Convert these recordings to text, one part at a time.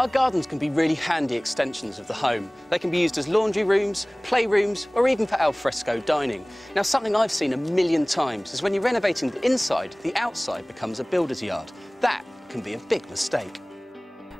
Our gardens can be really handy extensions of the home. They can be used as laundry rooms, playrooms, or even for alfresco dining. Now, something I've seen a million times is when you're renovating the inside, the outside becomes a builder's yard. That can be a big mistake.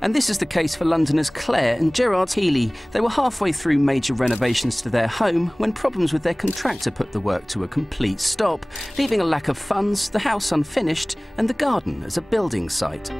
And this is the case for Londoners Claire and Gerard Healy. They were halfway through major renovations to their home when problems with their contractor put the work to a complete stop, leaving a lack of funds, the house unfinished, and the garden as a building site.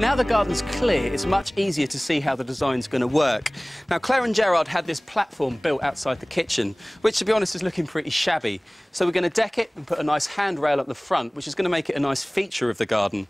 Now the garden's clear, it's much easier to see how the design's going to work. Now, Claire and Gerard had this platform built outside the kitchen, which, to be honest, is looking pretty shabby. So we're going to deck it and put a nice handrail at the front, which is going to make it a nice feature of the garden.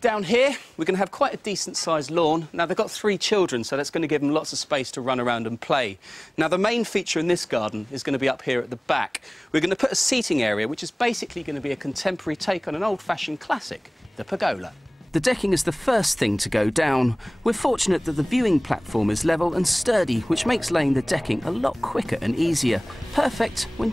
Down here, we're going to have quite a decent-sized lawn. Now, they've got three children, so that's going to give them lots of space to run around and play. Now, the main feature in this garden is going to be up here at the back. We're going to put a seating area, which is basically going to be a contemporary take on an old-fashioned classic, the pergola. The decking is the first thing to go down. We're fortunate that the viewing platform is level and sturdy, which makes laying the decking a lot quicker and easier. Perfect when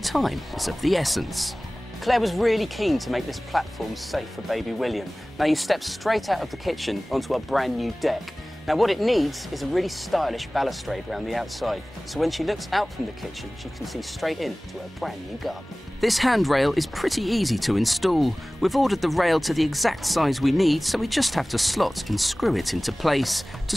time is of the essence. Claire was really keen to make this platform safe for baby William. Now you step straight out of the kitchen onto a brand new deck. Now what it needs is a really stylish balustrade around the outside, so when she looks out from the kitchen, she can see straight into her brand new garden. This handrail is pretty easy to install. We've ordered the rail to the exact size we need, so we just have to slot and screw it into place. To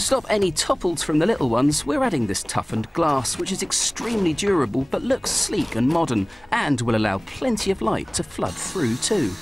stop any topples from the little ones, we're adding this toughened glass, which is extremely durable but looks sleek and modern, and will allow plenty of light to flood through too.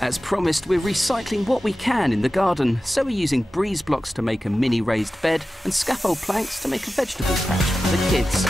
As promised, we're recycling what we can in the garden, so we're using breeze blocks to make a mini raised bed and scaffold planks to make a vegetable patch for the kids.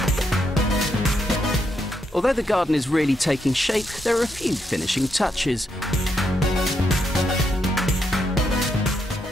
Although the garden is really taking shape, there are a few finishing touches.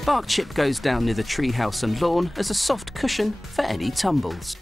Bark chip goes down near the treehouse and lawn as a soft cushion for any tumbles.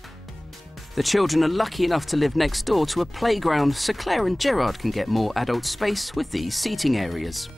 The children are lucky enough to live next door to a playground, so Claire and Gerard can get more adult space with these seating areas.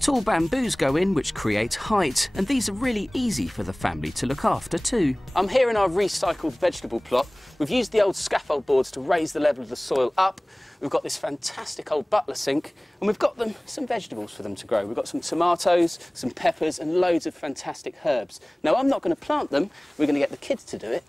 Tall bamboos go in, which create height, and these are really easy for the family to look after too. I'm here in our recycled vegetable plot. We've used the old scaffold boards to raise the level of the soil up. We've got this fantastic old butler sink, and we've got them some vegetables for them to grow. We've got some tomatoes, some peppers, and loads of fantastic herbs. Now, I'm not going to plant them. We're going to get the kids to do it.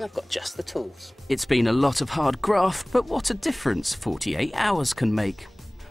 I've got just the tools. It's been a lot of hard graft, but what a difference 48 hours can make.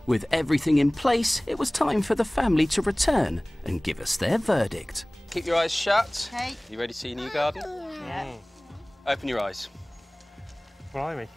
With everything in place, it was time for the family to return and give us their verdict. Keep your eyes shut. Okay. You ready to see a new garden? Yeah. Open your eyes. Blimey.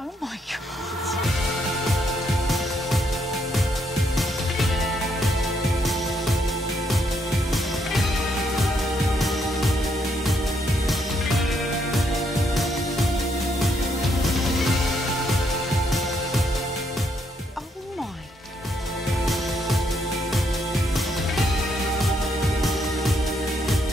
Oh my god.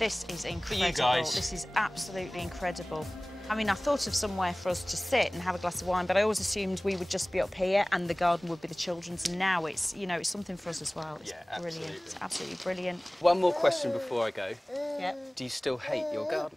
This is incredible. guys. This is absolutely incredible. I mean, I thought of somewhere for us to sit and have a glass of wine, but I always assumed we would just be up here and the garden would be the children's. And now it's, you know, it's something for us as well. It's Yeah, brilliant. absolutely. It's absolutely brilliant. One more question before I go. Yep. Do you still hate your garden?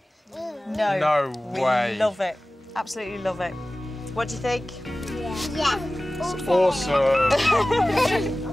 No. No we way. love it. Absolutely love it. What do you think? Yeah. Awesome.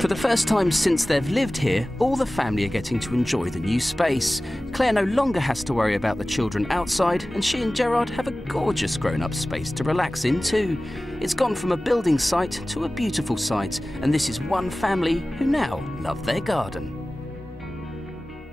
For the first time since they've lived here, all the family are getting to enjoy the new space. Claire no longer has to worry about the children outside, and she and Gerard have a gorgeous grown up space to relax in too. It's gone from a building site to a beautiful site, and this is one family who now love their garden.